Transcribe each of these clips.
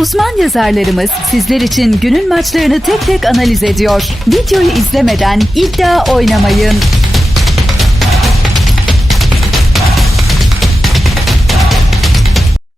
Uzman yazarlarımız sizler için günün maçlarını tek tek analiz ediyor. Videoyu izlemeden iddia oynamayın.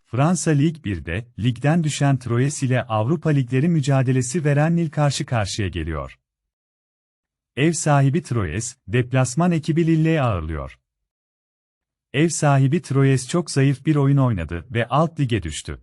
Fransa Lig 1'de, ligden düşen Troyes ile Avrupa Ligleri mücadelesi veren Lille karşı karşıya geliyor. Ev sahibi Troyes, deplasman ekibi Lille'yi ağırlıyor. Ev sahibi Troyes çok zayıf bir oyun oynadı ve alt lige düştü.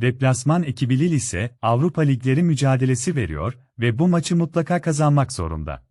Deplasman ekibi Lille ise Avrupa Ligleri mücadelesi veriyor ve bu maçı mutlaka kazanmak zorunda.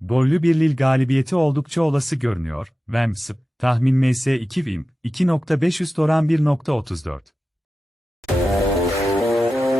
Gollü bir Lille galibiyeti oldukça olası görünüyor. Vems, tahmin MS 2 Wim, 2.5 üst oran 1.34.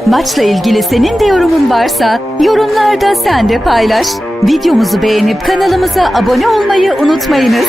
Maçla ilgili senin de yorumun varsa yorumlarda sen de paylaş. Videomuzu beğenip kanalımıza abone olmayı unutmayınız.